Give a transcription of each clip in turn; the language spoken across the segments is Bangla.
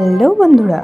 হ্যালো বন্ধুরা,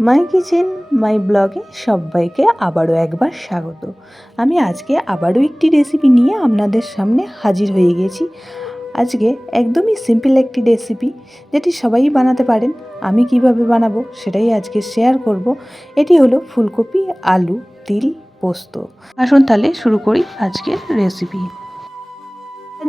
মাই কিচেন, মাই ব্লগে সবাইকে আবারও একবার স্বাগত। আমি আজকে আবারও একটি রেসিপি নিয়ে আপনাদের সামনে হাজির হয়ে গেছি। আজকে একদমই সিম্পল একটি রেসিপি যেটি সবাই বানাতে পারেন। আমি কীভাবে বানাবো সেটাই আজকে শেয়ার করব। এটি হলো ফুলকপি, আলু, তিল, পোস্ত। আসুন তাহলে শুরু করি আজকের রেসিপি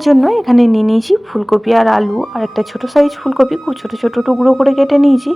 জন্য এখানে নিয়ে নিয়েছি ফুলকপি আর আলু, আর একটা ছোট সাইজ ফুলকপি, খুব ছোট ছোট টুকরো করে কেটে নিয়েছি।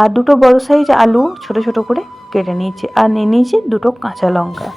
আর দুটো বড় সাইজ আলু ছোট ছোট করে কেটে নিয়েছি। আর নিয়ে নিয়েছি দুটো কাঁচা লঙ্কা।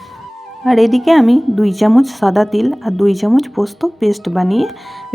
আর এদিকে আমি দুই চামচ সাদা তিল আর দুই চামচ পোস্ত পেস্ট বানিয়ে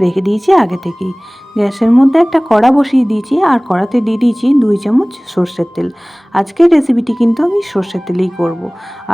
রেখে দিয়েছি আগে থেকেই। গ্যাসের মধ্যে একটা কড়া বসিয়ে দিয়েছি আর কড়াতে দিয়ে দিয়েছি দুই চামচ সর্ষের তেল। আজকের রেসিপিটি কিন্তু আমি সর্ষের তেলেই করব।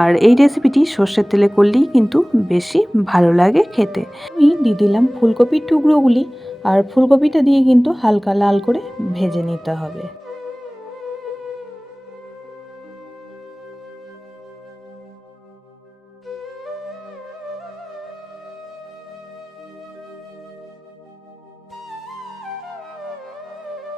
আর এই রেসিপিটি সর্ষের তেলে করলেই কিন্তু বেশি ভালো লাগে খেতে। আমি দিয়ে দিলাম ফুলকপির টুকরোগুলি আর ফুলকপিটা দিয়ে কিন্তু হালকা লাল করে ভেজে নিতে হবে।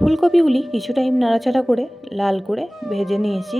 ফুলকপিগুলি কিছু টাইম নাড়াচাড়া করে লাল করে ভেজে নিয়েছি।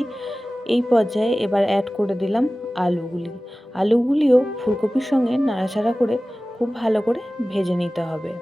এই পর্যায়ে এবার অ্যাড করে দিলাম আলুগুলি। আলুগুলিও ফুলকপির সঙ্গে নাড়াচাড়া করে খুব ভালো করে ভেজে নিতে হবে।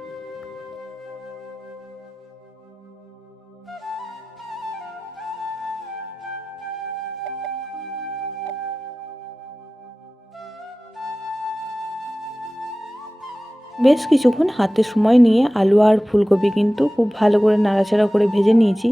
বেশ কিছুক্ষণ হাতে সময় নিয়ে আলু আর ফুলকপি কিন্তু খুব ভালো করে নাড়াচাড়া করে ভেজে নিয়েছি।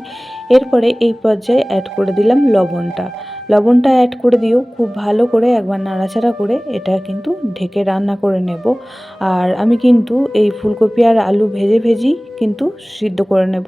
এরপরে এই পর্যায়ে অ্যাড করে দিলাম লবণটা। লবণটা অ্যাড করে দিও, খুব ভালো করে একবার নাড়াচাড়া করে এটা কিন্তু ঢেকে রান্না করে নেব। আর আমি কিন্তু এই ফুলকপি আর আলু ভেজে ভেজেই কিন্তু সিদ্ধ করে নেব।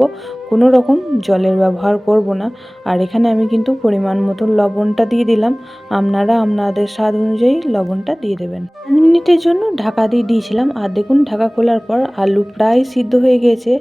কোনো রকম জলের ব্যবহার করব না। আর এখানে আমি কিন্তু পরিমাণ মতো লবণটা দিয়ে দিলাম। আপনারা আপনাদের স্বাদ অনুযায়ী লবণটা দিয়ে দেবেন। পাঁচ মিনিটের জন্য ঢাকা দিয়ে দিয়েছিলাম। আর দেখুন, ঢাকা খোলার পর আলু প্রায় সিদ্ধ হয়ে গিয়েছে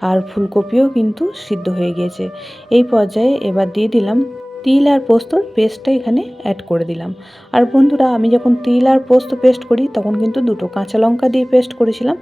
আর ফুলকপিও কিন্তু সিদ্ধ হয়ে গিয়েছে এই পর্যায়ে এবার দিয়ে দিলাম তিল আর পোস্তর পেস্টটা এখানে অ্যাড করে দিলাম। আর বন্ধুরা, আমি যখন তিল আর পোস্ত পেস্ট করি, তখন কিন্তু দুটো কাঁচা লঙ্কা দিয়ে পেস্ট করেছিলাম।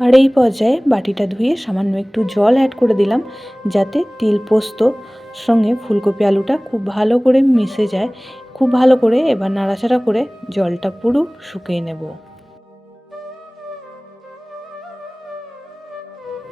আর এই পর্যায়ে বাটিটা ধুয়ে সামান্য একটু জল অ্যাড করে দিলাম, যাতে তিল পোস্ত সঙ্গে ফুলকপি আলুটা খুব ভালো করে মিশে যায়। খুব ভালো করে এবার নাড়াচাড়া করে জলটা পুরো শুকিয়ে নেব।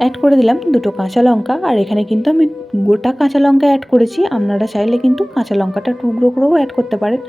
অ্যাড করে দিলাম দুটো কাঁচা লঙ্কা। আর এখানে কিন্তু আমি গোটা কাঁচা লঙ্কা অ্যাড করেছি। আপনারা চাইলে কিন্তু কাঁচা লঙ্কাটা টুকরো করেও অ্যাড করতে পারেন।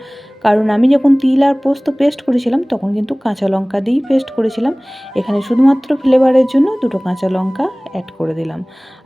কারণ আমি যখন তিল আর পোস্ত পেস্ট করেছিলাম, তখন কিন্তু কাঁচা লঙ্কা দিয়েই পেস্ট করেছিলাম। এখানে শুধুমাত্র ফ্লেভারের জন্য দুটো কাঁচা লঙ্কা অ্যাড করে দিলাম।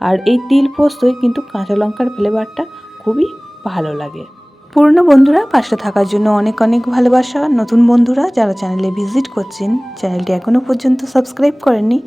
আর এই তিল পোস্তই কিন্তু কাঁচা লঙ্কার ফ্লেভারটা খুবই ভালো লাগে। পুরনো বন্ধুরা, পাশে থাকার জন্য অনেক অনেক ভালোবাসা। নতুন বন্ধুরা যারা চ্যানেলে ভিজিট করছেন চ্যানেলটি এখনও পর্যন্ত সাবস্ক্রাইব করেননি,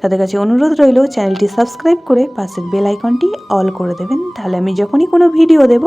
তাদের কাছে অনুরোধ রইল চ্যানেলটি সাবস্ক্রাইব করে পাশের বেল আইকনটি অল করে দেবেন। তাহলে আমি যখনই কোনো ভিডিও দেব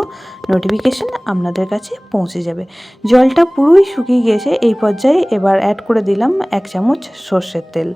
নোটিফিকেশান আপনাদের কাছে পৌঁছে যাবে। জলটা পুরোই শুকিয়ে গিয়েছে, এই পর্যায়ে এবার অ্যাড করে দিলাম এক চামচ সর্ষের তেল।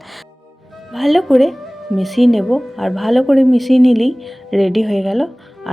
ভালো করে মিশিয়ে নেব, আর ভালো করে মিশিয়ে নিলেই রেডি হয়ে গেল।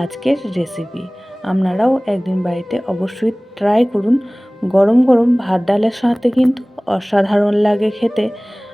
আজকের রেসিপি আপনারাও একদিন বাড়িতে অবশ্যই ট্রাই করুন। গরম গরম ভাত ডালের সাথে কিন্তু অসাধারণ লাগে খেতে।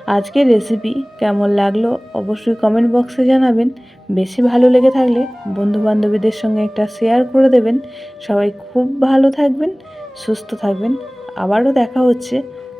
আজকের রেসিপি কেমন লাগল অবশ্যই কমেন্ট বক্সে জানাবেন। বেশি ভালো লেগে থাকলে বন্ধু বান্ধবীদের সঙ্গে একটা শেয়ার করে দেবেন। সবাই খুব ভালো থাকবেন, সুস্থ থাকবেন। আবারও দেখা হচ্ছে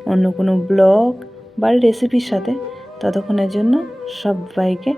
অন্য কোনো ব্লগ বা রেসিপির সাথে। ততক্ষণের জন্য সবাইকে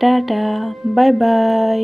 টাটা বাই বাই